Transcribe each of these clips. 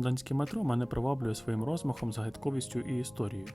Лондонське метро мене приваблює своїм розмахом, загадковістю і історією.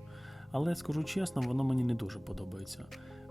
Але скажу чесно, воно мені не дуже подобається.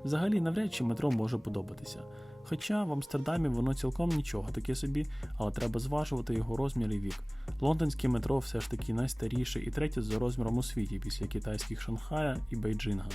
Взагалі, навряд чи метро може подобатися. Хоча в Амстердамі воно цілком нічого таке собі, але треба зважувати його розмір і вік. Лондонське метро все ж таки найстаріше і третє за розміром у світі після китайських Шанхая і Бейджинга.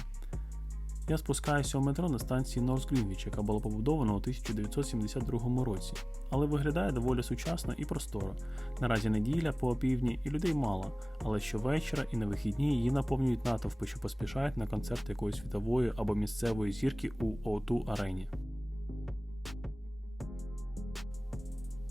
Я спускаюся у метро на станції Норс Грінвіч, яка була побудована у 1972 році, але виглядає доволі сучасно і просторо. Наразі неділя по опівдні і людей мало, але щовечора і на вихідні її наповнюють натовпи, що поспішають на концерт якоїсь світової або місцевої зірки у O2 арені.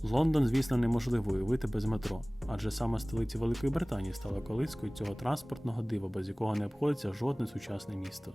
Лондон, звісно, неможливо уявити без метро, адже саме столиця Великої Британії стала колискою цього транспортного дива, без якого не обходиться жодне сучасне місто.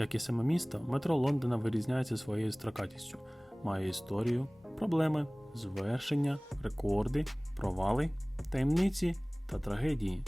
Як і саме місто, метро Лондона вирізняється своєю строкатістю, має історію, проблеми, звершення, рекорди, провали, таємниці та трагедії.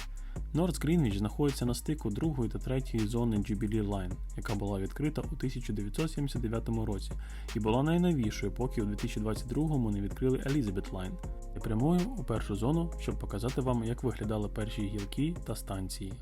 Норс Грінвіч знаходиться на стику другої та третьої зони Jubilee Line, яка була відкрита у 1979 році і була найновішою, поки у 2022-му не відкрили Elizabeth Line. Я прямую у першу зону, щоб показати вам, як виглядали перші гілки та станції.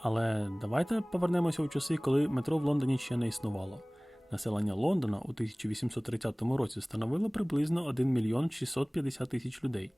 Але давайте повернемося у часи, коли метро в Лондоні ще не існувало. Населення Лондона у 1830 році становило приблизно 1 мільйон 650 тисяч людей.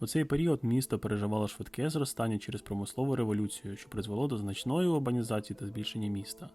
У цей період місто переживало швидке зростання через промислову революцію, що призвело до значної урбанізації та збільшення міста.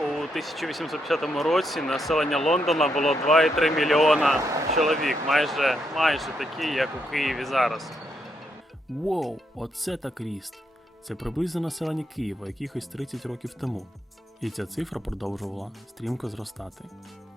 У 1850 році населення Лондона було 2,3 мільйона чоловік, майже, майже такі, як у Києві зараз. Воу, оце так ріст! Це приблизно населення Києва якихось 30 років тому. І ця цифра продовжувала стрімко зростати.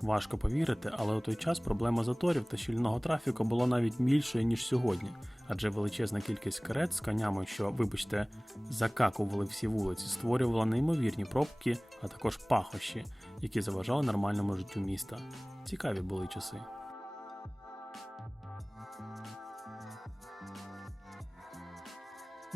Важко повірити, але у той час проблема заторів та щільного трафіку була навіть більшою, ніж сьогодні, адже величезна кількість карет з конями, що, вибачте, закакували всі вулиці, створювала неймовірні пробки, а також пахощі, які заважали нормальному життю міста. Цікаві були часи.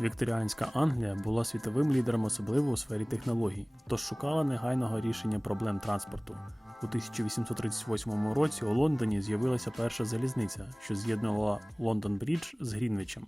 Вікторіанська Англія була світовим лідером особливо у сфері технологій, тож шукала негайного рішення проблем транспорту. У 1838 році у Лондоні з'явилася перша залізниця, що з'єднувала Лондон Брідж з Грінвічем.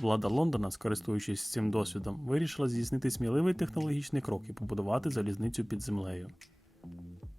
Влада Лондона, скористуючись цим досвідом, вирішила здійснити сміливий технологічний крок і побудувати залізницю під землею.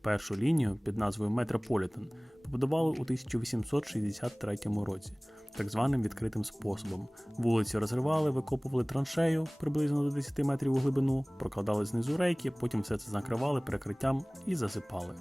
Першу лінію під назвою Метрополітен побудували у 1863 році, так званим відкритим способом. Вулиці розривали, викопували траншею приблизно до 10 метрів у глибину, прокладали знизу рейки, потім все це накривали перекриттям і засипали.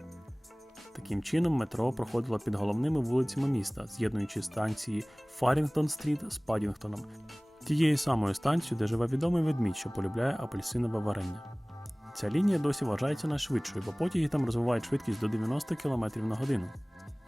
Таким чином, метро проходило під головними вулицями міста, з'єднуючи станції Фарінгтон-стріт з Падінгтоном, тією самою станцією, де живе відомий ведмідь, що полюбляє апельсинове варення. Ця лінія досі вважається найшвидшою, бо потяги там розвивають швидкість до 90 км на годину.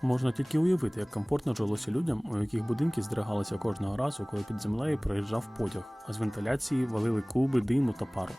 Можна тільки уявити, як комфортно жилося людям, у яких будинки здригалися кожного разу, коли під землею проїжджав потяг, а з вентиляції валили клуби диму та пару.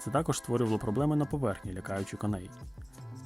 Це також створювало проблеми на поверхні, лякаючи коней.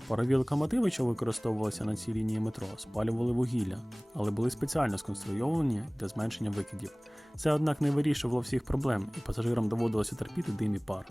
Парові локомотиви, що використовувалися на цій лінії метро, спалювали вугілля, але були спеціально сконструйовані для зменшення викидів. Це, однак, не вирішувало всіх проблем, і пасажирам доводилося терпіти дим і пар.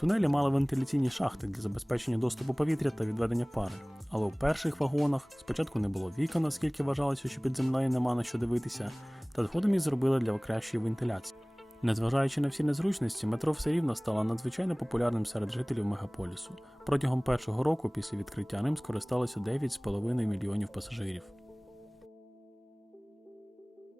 Тунелі мали вентиляційні шахти для забезпечення доступу повітря та відведення пари, але у перших вагонах спочатку не було вікон, оскільки вважалося, що під землею нема на що дивитися, та згодом їх зробили для кращої вентиляції. Незважаючи на всі незручності, метро все рівно стало надзвичайно популярним серед жителів мегаполісу. Протягом першого року після відкриття ним скористалося 9,5 мільйонів пасажирів.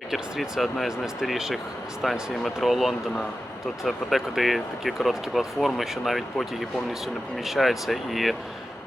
Бікер-стріт – це одна із найстаріших станцій метро Лондона. Тут е, подекуди такі короткі платформи, що навіть потяги повністю не поміщаються, і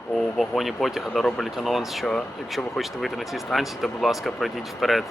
у вагоні потяга дороблять анонс, що якщо ви хочете вийти на цій станції, то будь ласка, пройдіть вперед.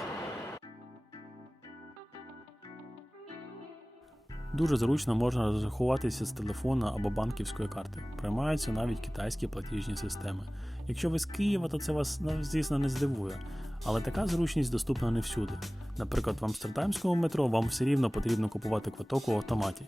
Дуже зручно можна розрахуватися з телефона або банківської карти. Приймаються навіть китайські платіжні системи. Якщо ви з Києва, то це вас, ну, звісно, не здивує. Але така зручність доступна не всюди. Наприклад, в Амстердамському метро вам все рівно потрібно купувати квиток у автоматі.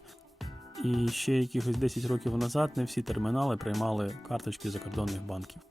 І ще якихось 10 років назад не всі термінали приймали карточки закордонних банків.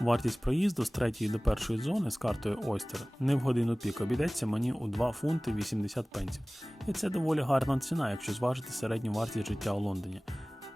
Вартість проїзду з третьої до першої зони з картою Oyster не в годину пік обійдеться мені у 2 фунти 80 пенсів. І це доволі гарна ціна, якщо зважити середню вартість життя у Лондоні.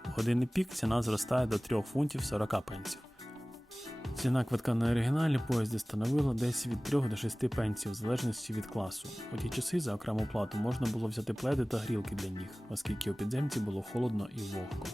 В години пік ціна зростає до 3 фунтів 40 пенсів. Ціна квитка на оригіналі поїзді становила десь від 3 до 6 пенсів, в залежності від класу. У ті часи за окрему плату можна було взяти пледи та грілки для ніг, оскільки у підземці було холодно і вогко.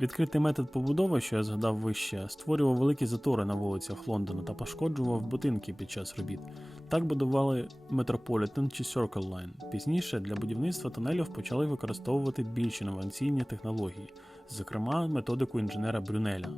Відкритий метод побудови, що я згадав вище, створював великі затори на вулицях Лондона та пошкоджував будинки під час робіт. Так будували Metropolitan чи Circle Line. Пізніше для будівництва тунелів почали використовувати більш інноваційні технології, зокрема методику інженера Брюнеля.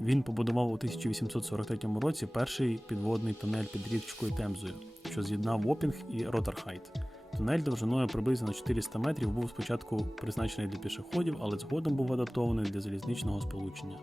Він побудував у 1843 році перший підводний тунель під річкою Темзою, що з'єднав Вопінг і Роттерхайт. Тунель довжиною приблизно 400 метрів був спочатку призначений для пішоходів, але згодом був адаптований для залізничного сполучення.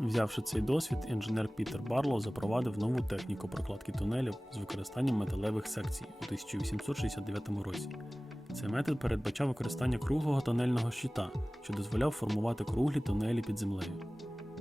Взявши цей досвід, інженер Пітер Барлоу запровадив нову техніку прокладки тунелів з використанням металевих секцій у 1869 році. Цей метод передбачав використання круглого тунельного щита, що дозволяв формувати круглі тунелі під землею.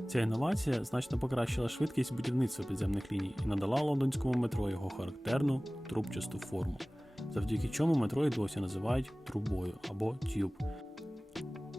Ця інновація значно покращила швидкість будівництва підземних ліній і надала лондонському метро його характерну трубчасту форму, завдяки чому метро й досі називають трубою або тюб.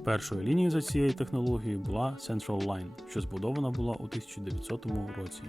Першою лінією за цією технологією була Central Line, що збудована була у 1900 році.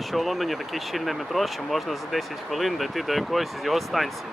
Що у Лондоні таке щільне метро, що можна за 10 хвилин дойти до якоїсь з його станцій.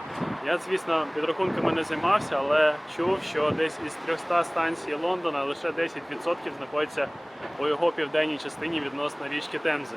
Я, звісно, підрахунками не займався, але чув, що десь із 300 станцій Лондона лише 10% знаходяться у його південній частині відносно річки Темзи.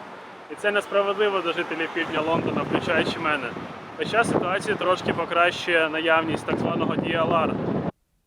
І це несправедливо до жителів півдня Лондона, включаючи мене. Хоча ситуацію трошки покращує наявність так званого DLR.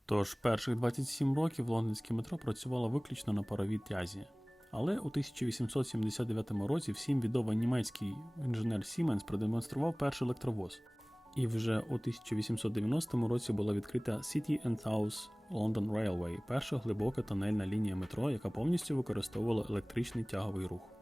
Тож перших 27 років лондонське метро працювало виключно на паровій тязі. Але у 1879 році всім відомий німецький інженер Сіменс продемонстрував перший електровоз. І вже у 1890 році була відкрита City and South London Railway, перша глибока тунельна лінія метро, яка повністю використовувала електричний тяговий рух.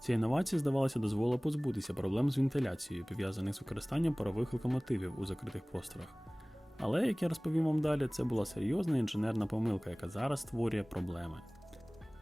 Ця інновація, здавалося, дозволила позбутися проблем з вентиляцією, пов'язаних з використанням парових локомотивів у закритих просторах. Але, як я розповім вам далі, це була серйозна інженерна помилка, яка зараз створює проблеми.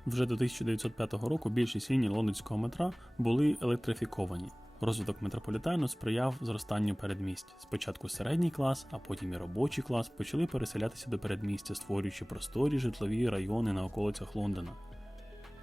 Вже до 1905 року більшість ліній лондонського метра були електрифіковані. Розвиток метрополітену сприяв зростанню передмість. Спочатку середній клас, а потім і робочий клас почали переселятися до передмістя, створюючи просторі житлові райони на околицях Лондона.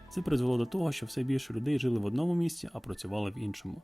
Це призвело до того, що все більше людей жили в одному місці, а працювали в іншому.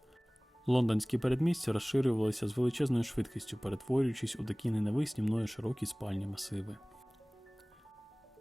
Лондонські передмістя розширювалися з величезною швидкістю, перетворюючись у такі ненависні мною широкі спальні масиви.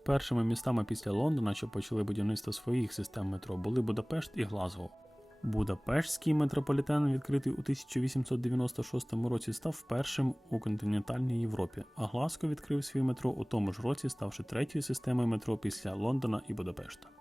Першими містами після Лондона, що почали будівництво своїх систем метро, були Будапешт і Глазго. Будапештський метрополітен, відкритий у 1896 році, став першим у континентальній Європі, а Глазго відкрив свій метро у тому ж році, ставши третьою системою метро після Лондона і Будапешта.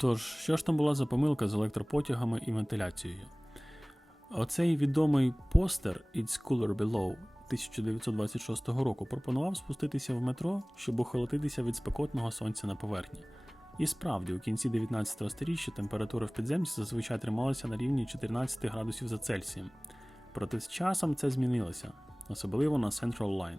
Тож, що ж там була за помилка з електропотягами і вентиляцією? Оцей відомий постер It's Cooler Below 1926 року пропонував спуститися в метро, щоб охолодитися від спекотного сонця на поверхні. І справді, у кінці 19 століття температура в підземці зазвичай трималася на рівні 14 градусів за Цельсієм. Проте з часом це змінилося, особливо на Central Line.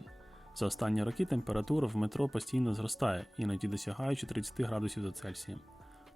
За останні роки температура в метро постійно зростає, іноді досягаючи 30 градусів за Цельсієм.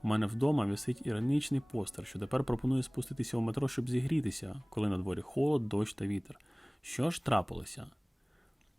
У мене вдома висить іронічний постер, що тепер пропонує спуститися у метро, щоб зігрітися, коли на дворі холод, дощ та вітер. Що ж трапилося?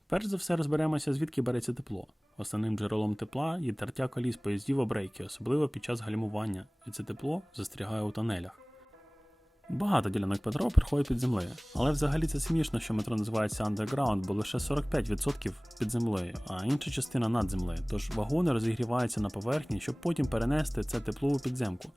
Перш за все розберемося, звідки береться тепло. Основним джерелом тепла є тертя коліс поїздів обрейки, особливо під час гальмування, і це тепло застрягає у тонелях. Багато ділянок метро приходять під землею, але взагалі це смішно, що метро називається Underground, бо лише 45% під землею, а інша частина над землею. Тож вагони розігріваються на поверхні, щоб потім перенести це тепло у підземку.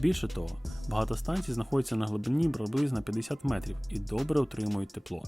Більше того, багато станцій знаходяться на глибині приблизно 50 метрів і добре отримують тепло.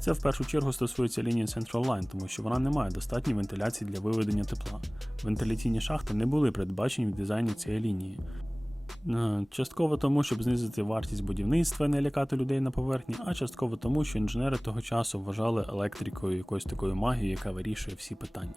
Це в першу чергу стосується лінії Central Line, тому що вона не має достатньої вентиляції для виведення тепла. Вентиляційні шахти не були передбачені в дизайні цієї лінії. Е, Частково тому, щоб знизити вартість будівництва і не лякати людей на поверхні, а частково тому, що інженери того часу вважали електрикою якоюсь такою магією, яка вирішує всі питання.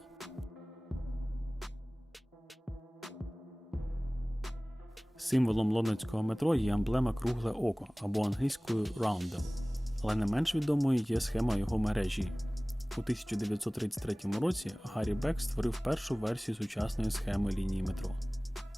Символом лондонського метро є емблема кругле око або англійською roundel, але не менш відомою є схема його мережі. У 1933 році Гаррі Бек створив першу версію сучасної схеми лінії метро.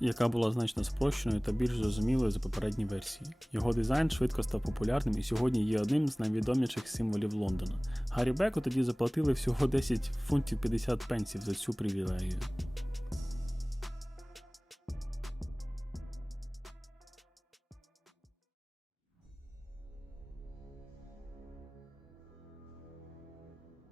Яка була значно спрощеною та більш зрозумілою за попередні версії. Його дизайн швидко став популярним і сьогодні є одним з найвідоміших символів Лондона. Гаррі Беку тоді заплатили всього 10 фунтів 50 пенсів за цю привілегію.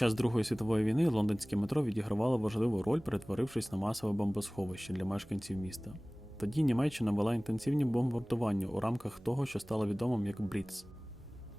Час Другої світової війни лондонське метро відігравало важливу роль, перетворившись на масове бомбосховище для мешканців міста. Тоді Німеччина вела інтенсивні бомбардування у рамках того, що стало відомим як Бліц.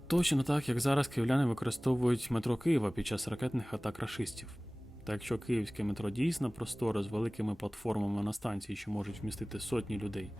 Точно так, як зараз київляни використовують метро Києва під час ракетних атак рашистів. Та якщо київське метро дійсно просторе з великими платформами на станції, що можуть вмістити сотні людей,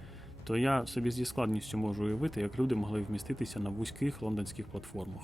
то я собі зі складністю можу уявити, як люди могли вміститися на вузьких лондонських платформах.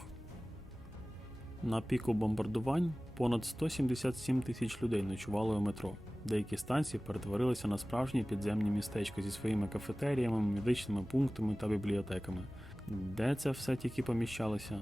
На піку бомбардувань понад 177 тисяч людей ночували у метро. Деякі станції перетворилися на справжні підземні містечка зі своїми кафетеріями, медичними пунктами та бібліотеками. Де це все тільки поміщалося?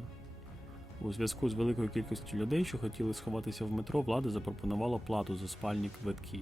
У зв'язку з великою кількістю людей, що хотіли сховатися в метро, влада запропонувала плату за спальні квитки,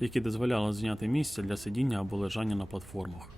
які дозволяли зняти місце для сидіння або лежання на платформах.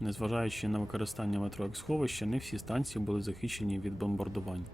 Незважаючи на використання метро як сховища, не всі станції були захищені від бомбардувань.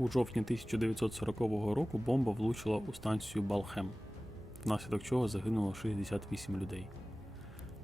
У жовтні 1940 року бомба влучила у станцію Балхем, внаслідок чого загинуло 68 людей.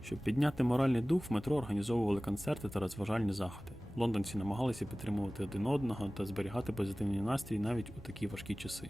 Щоб підняти моральний дух, в метро організовували концерти та розважальні заходи. Лондонці намагалися підтримувати один одного та зберігати позитивний настрій навіть у такі важкі часи.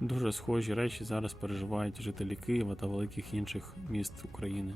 Дуже схожі речі зараз переживають жителі Києва та великих інших міст України.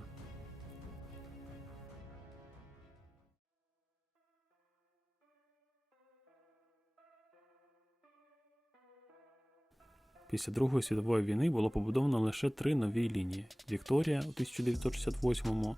Після Другої світової війни було побудовано лише три нові лінії: Вікторія у 1968-му.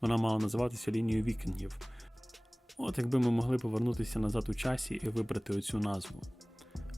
Вона мала називатися лінією вікінгів. От якби ми могли повернутися назад у часі і вибрати оцю назву.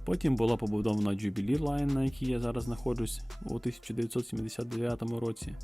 Потім була побудована Jubilee Line, на якій я зараз знаходжусь у 1979 році,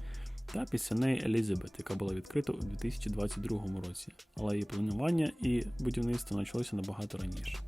та після неї Елізабет, яка була відкрита у 2022 році, але її планування і будівництво почалося набагато раніше.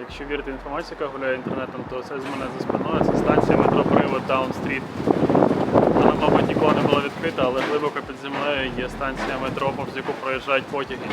Якщо вірити інформації, яка гуляє інтернетом, то це з мене за спиною. Це станція метро Привод Даун-стріт. Вона, мабуть, ніколи не була відкрита, але глибоко під землею є станція метро, повз яку проїжджають потяги.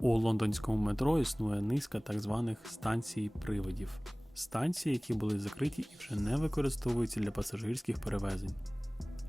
У лондонському метро існує низка так званих станцій приводів. Станції, які були закриті і вже не використовуються для пасажирських перевезень.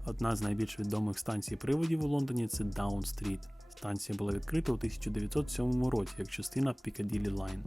Одна з найбільш відомих станцій приводів у Лондоні це Даун-стріт. Станція була відкрита у 1907 році як частина Piccadilly Line.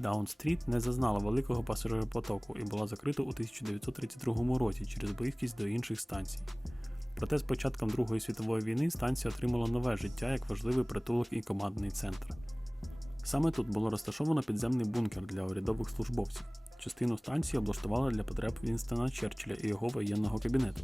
Даун-стріт не зазнала великого пасажиропотоку і була закрита у 1932 році через близькість до інших станцій. Проте з початком Другої світової війни станція отримала нове життя як важливий притулок і командний центр. Саме тут було розташовано підземний бункер для урядових службовців. Частину станції облаштували для потреб Вінстона Черчилля і його воєнного кабінету.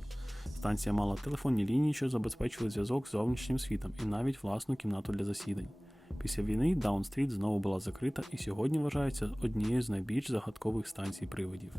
Станція мала телефонні лінії, що забезпечили зв'язок з зовнішнім світом, і навіть власну кімнату для засідань. Після війни Даун-стріт знову була закрита і сьогодні вважається однією з найбільш загадкових станцій приводів.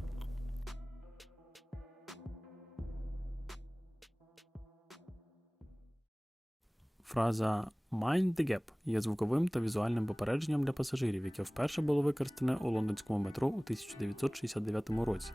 Фраза Mind the Gap є звуковим та візуальним попередженням для пасажирів, яке вперше було використане у лондонському метро у 1969 році.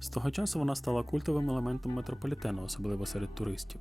З того часу вона стала культовим елементом метрополітену, особливо серед туристів.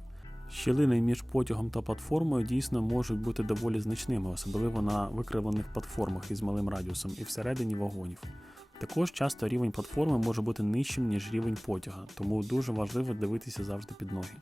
Щілини між потягом та платформою дійсно можуть бути доволі значними, особливо на викривлених платформах із малим радіусом і всередині вагонів. Також часто рівень платформи може бути нижчим, ніж рівень потяга, тому дуже важливо дивитися завжди під ноги.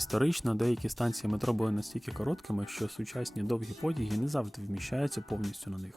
Історично деякі станції метро були настільки короткими, що сучасні довгі потяги не завжди вміщаються повністю на них.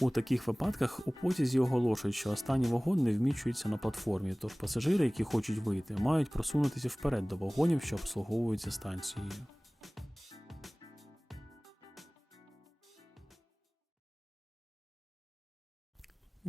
У таких випадках у потязі оголошують, що останній вагон не вміщується на платформі, тож пасажири, які хочуть вийти, мають просунутися вперед до вагонів, що обслуговуються станцією. –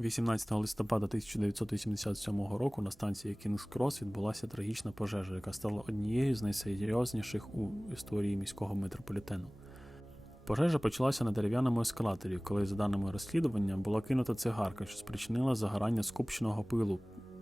18 листопада 1987 року на станції King's Cross відбулася трагічна пожежа, яка стала однією з найсерйозніших у історії міського метрополітену. Пожежа почалася на дерев'яному ескалаторі, коли, за даними розслідування, була кинута цигарка, що спричинила загорання скупченого пилу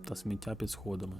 та сміття під сходами.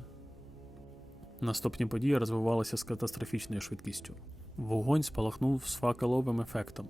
Наступні події розвивалися з катастрофічною швидкістю. Вогонь спалахнув з факеловим ефектом.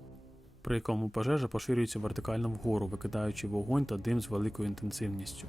При якому пожежа поширюється вертикально вгору, викидаючи вогонь та дим з великою інтенсивністю.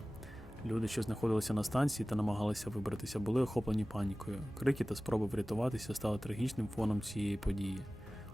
Люди, що знаходилися на станції та намагалися вибратися, були охоплені панікою. Крики та спроби врятуватися стали трагічним фоном цієї події.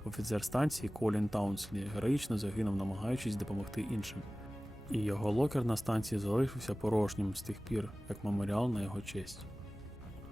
Офіцер станції Колін Таунслі героїчно загинув, намагаючись допомогти іншим. І його локер на станції залишився порожнім з тих пір, як меморіал на його честь.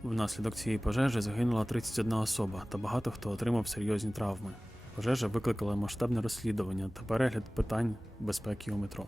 Внаслідок цієї пожежі загинула 31 особа, та багато хто отримав серйозні травми. Пожежа викликала масштабне розслідування та перегляд питань безпеки у метро.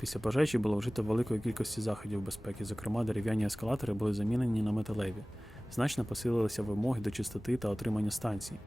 Після пожежі було вжито великої кількості заходів безпеки, зокрема дерев'яні ескалатори були замінені на металеві. Значно посилилися вимоги до чистоти та отримання станцій.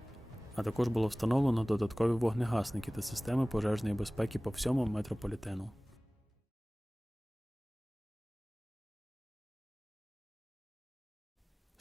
А також було встановлено додаткові вогнегасники та системи пожежної безпеки по всьому метрополітену.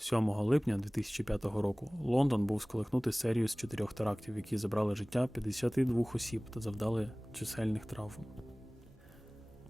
7 липня 2005 року Лондон був сколихнутий серією з чотирьох терактів, які забрали життя 52 осіб та завдали чисельних травм.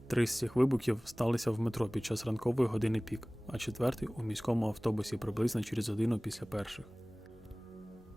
Три з цих вибухів сталися в метро під час ранкової години пік, а четвертий у міському автобусі приблизно через годину після перших.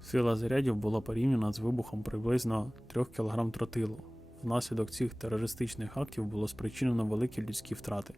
Сила зарядів була порівняна з вибухом приблизно 3 кг тротилу. Внаслідок цих терористичних актів було спричинено великі людські втрати.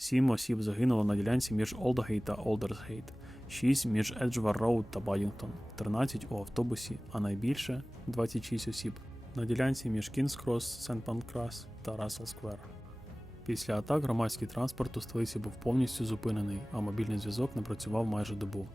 Сім осіб загинуло на ділянці між Олдгейт та Олдерсгейт, 6 між Еджвар Роуд та Бадінгтон, 13 у автобусі, а найбільше 26 осіб на ділянці між Кінс Крос, Сент Панкрас та Рассел Сквер. Після атак громадський транспорт у столиці був повністю зупинений, а мобільний зв'язок не працював майже добу.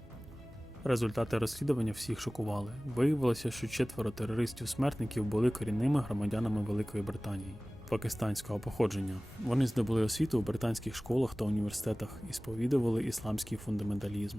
Результати розслідування всіх шокували. Виявилося, що четверо терористів-смертників були корінними громадянами Великої Британії пакистанського походження. Вони здобули освіту у британських школах та університетах і сповідували ісламський фундаменталізм.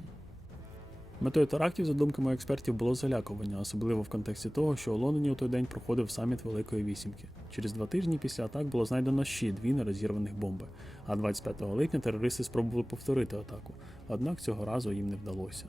Метою терактів, за думками експертів, було залякування, особливо в контексті того, що у Лондоні у той день проходив саміт Великої Вісімки. Через два тижні після атак було знайдено ще дві нерозірваних бомби, а 25 липня терористи спробували повторити атаку, однак цього разу їм не вдалося.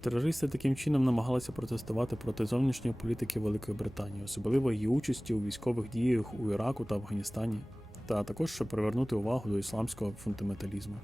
Терористи таким чином намагалися протестувати проти зовнішньої політики Великої Британії, особливо її участі у військових діях у Іраку та Афганістані, та також щоб привернути увагу до ісламського фундаменталізму.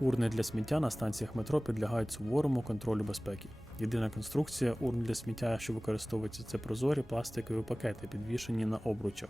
Урни для сміття на станціях метро підлягають суворому контролю безпеки. Єдина конструкція урн для сміття, що використовується, це прозорі пластикові пакети, підвішені на обручах.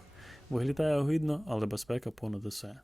Виглядає огидно, але безпека понад усе.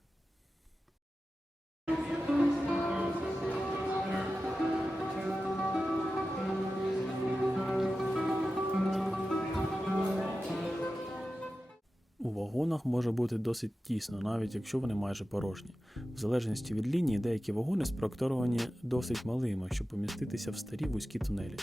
Вагонах може бути досить тісно, навіть якщо вони майже порожні. В залежності від лінії, деякі вагони спроектовані досить малими, щоб поміститися в старі вузькі тунелі.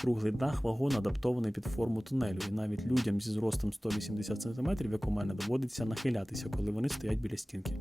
Круглий дах вагона адаптований під форму тунелю, і навіть людям зі зростом 180 см, як у мене, доводиться нахилятися, коли вони стоять біля стінки.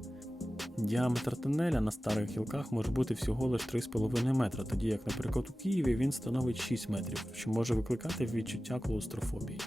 Діаметр тунеля на старих гілках може бути всього лише 3,5 метра, тоді як, наприклад, у Києві він становить 6 метрів, що може викликати відчуття клаустрофобії.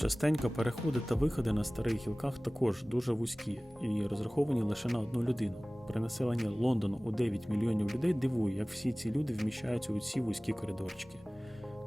Частенько переходи та виходи на старих гілках також дуже вузькі і розраховані лише на одну людину. При населенні Лондону у 9 мільйонів людей дивує, як всі ці люди вміщаються у ці вузькі коридорчики.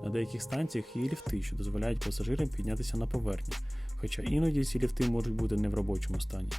На деяких станціях є ліфти, що дозволяють пасажирам піднятися на поверхню, хоча іноді ці ліфти можуть бути не в робочому стані.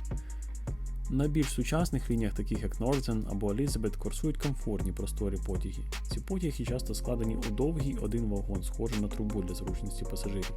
На більш сучасних лініях, таких як Northern або Elizabeth, курсують комфортні просторі потяги. Ці потяги часто складені у довгий один вагон, схожий на трубу для зручності пасажирів.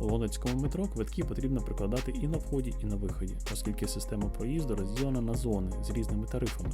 У лондонському метро квитки потрібно прикладати і на вході, і на виході, оскільки система проїзду розділена на зони з різними тарифами.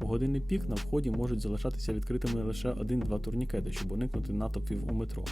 У годинний пік на вході можуть залишатися відкритими лише один-два турнікети, щоб уникнути натовпів у метро,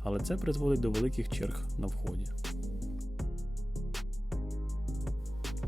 але це призводить до великих черг на вході.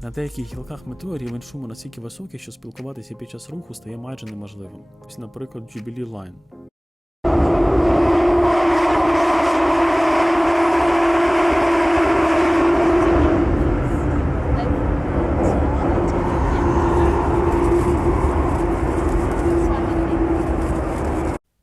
На деяких гілках метро рівень шуму настільки високий, що спілкуватися під час руху стає майже неможливим. Ось, наприклад, Jubilee Line.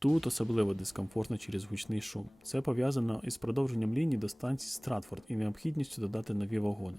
Тут особливо дискомфортно через гучний шум. Це пов'язано із продовженням лінії до станції Стратфорд і необхідністю додати нові вагони.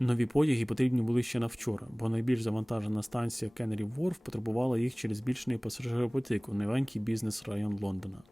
Нові потяги потрібні були ще на вчора, бо найбільш завантажена станція Кеннері Ворф потребувала їх через збільшений пасажиропотік у новенький бізнес-район Лондона.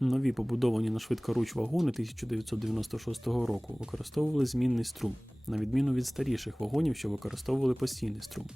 Нові побудовані на швидкоруч вагони 1996 року використовували змінний струм, на відміну від старіших вагонів, що використовували постійний струм.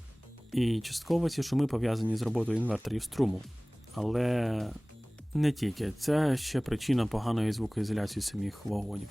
І частково ці шуми пов'язані з роботою інверторів струму, але Не тільки, це ще причина поганої звукоізоляції самих вагонів.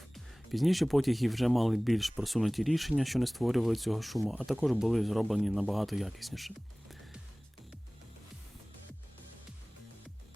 Пізніше потяги вже мали більш просунуті рішення, що не створювали цього шуму, а також були зроблені набагато якісніше.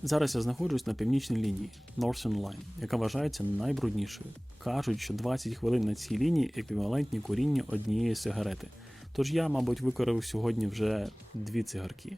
Зараз я знаходжусь на північній лінії Northern Line, яка вважається найбруднішою. Кажуть, що 20 хвилин на цій лінії еквівалентні курінню однієї сигарети. Тож я, мабуть, викорив сьогодні вже дві цигарки.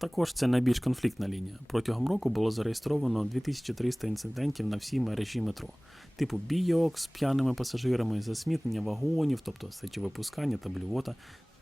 Також це найбільш конфліктна лінія. Протягом року було зареєстровано 2300 інцидентів на всій мережі метро, типу бійок з п'яними пасажирами, засмітнення вагонів, тобто сечовипускання та блювота,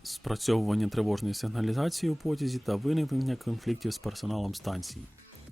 спрацьовування тривожної сигналізації у потязі та виникнення конфліктів з персоналом станції,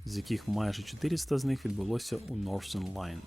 з яких майже 400 з них відбулося у Northern Line.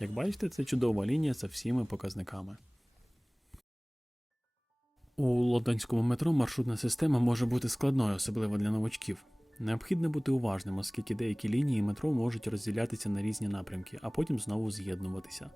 Як бачите, це чудова лінія за всіми показниками. У лондонському метро маршрутна система може бути складною, особливо для новачків. Необхідно бути уважним, оскільки деякі лінії метро можуть розділятися на різні напрямки, а потім знову з'єднуватися.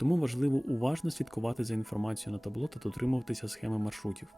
Тому важливо уважно слідкувати за інформацією на табло та дотримуватися схеми маршрутів.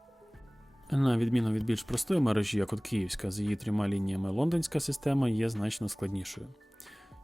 На відміну від більш простої мережі, як от Київська, з її трьома лініями, лондонська система є значно складнішою.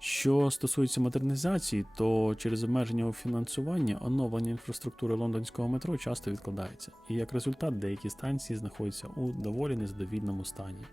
Що стосується модернізації, то через обмеження у фінансуванні оновлення інфраструктури лондонського метро часто відкладається, і як результат деякі станції знаходяться у доволі незадовільному стані.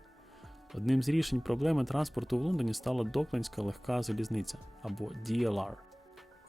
Одним з рішень проблеми транспорту в Лондоні стала Доклендська легка залізниця або DLR.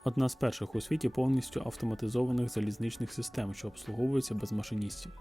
Одна з перших у світі повністю автоматизованих залізничних систем, що обслуговуються без машиністів.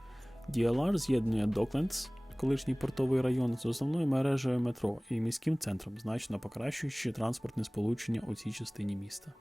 DLR з'єднує Доклендс, колишній портовий район, з основною мережею метро і міським центром, значно покращуючи транспортне сполучення у цій частині міста.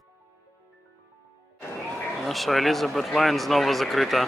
Наша Елізабет Лайн знову закрита.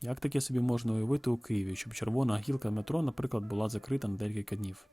Як таке собі можна уявити у Києві, щоб червона гілка метро, наприклад, була закрита на декілька днів?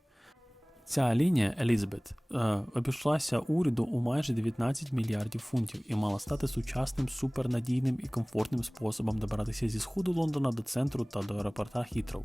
Ця лінія Елізабет е, обійшлася уряду у майже 19 мільярдів фунтів і мала стати сучасним, супернадійним і комфортним способом добратися зі сходу Лондона до центру та до аеропорта Хітроу.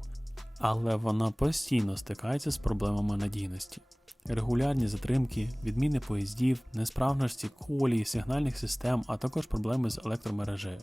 Але вона постійно стикається з проблемами надійності. Регулярні затримки, відміни поїздів, несправності колій, сигнальних систем, а також проблеми з електромережею.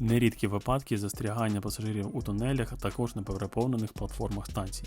Нерідкі випадки застрягання пасажирів у тунелях, а також на переповнених платформах станцій.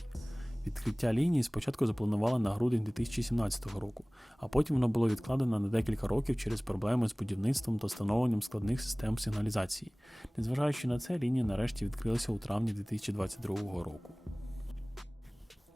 Відкриття лінії спочатку запланували на грудень 2017 року, а потім воно було відкладено на декілька років через проблеми з будівництвом та встановленням складних систем сигналізації. Незважаючи на це, лінія нарешті відкрилася у травні 2022 року.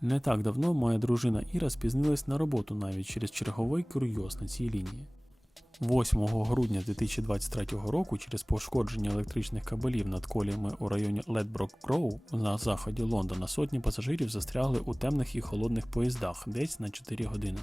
Не так давно моя дружина Іра спізнилась на роботу навіть через черговий курйоз на цій лінії. 8 грудня 2023 року через пошкодження електричних кабелів над коліями у районі Ледброк Гроу на заході Лондона сотні пасажирів застрягли у темних і холодних поїздах десь на 4 години.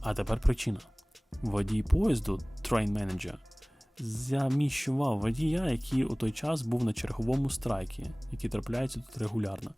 А тепер причина. Водій поїзду, Train Manager, заміщував водія, який у той час був на черговому страйкі, який трапляється тут регулярно.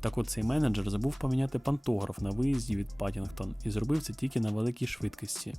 Так от цей менеджер забув поміняти пантограф на виїзді від Паттінгтон і зробив це тільки на великій швидкості,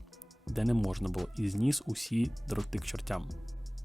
де не можна було, і зніс усі дроти к чортям.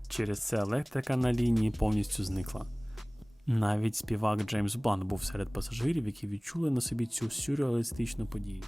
Через це електрика на лінії повністю зникла. Навіть співак Джеймс Блант був серед пасажирів, які відчули на собі цю сюрреалістичну подію.